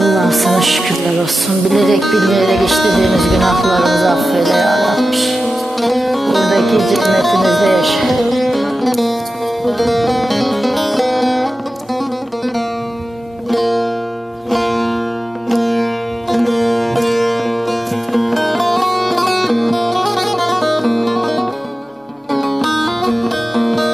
Allah'ım sana şükürler olsun. Bilerek bilmeyerek işlediğimiz günahlarımızı affeyle ya Buradaki cennet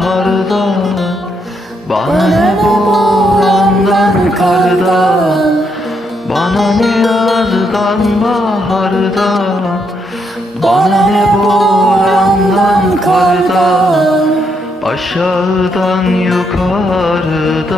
baharda Bana ne borandan karda? Bana ne yazdan baharda? Bana ne borandan karda? Aşağıdan yukarıdan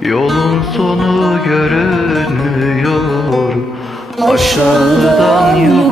Yolun sonu görünüyor. Aşağıdan yukarıdan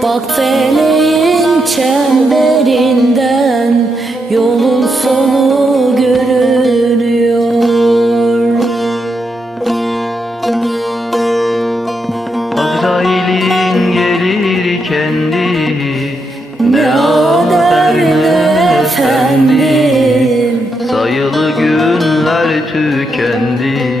tükendi.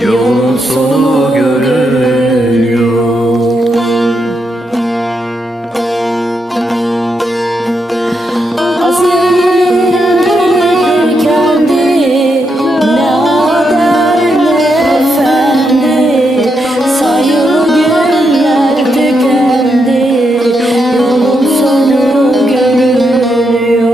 Yolun sonu gö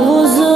havuzun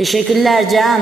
Teşekkürler Can.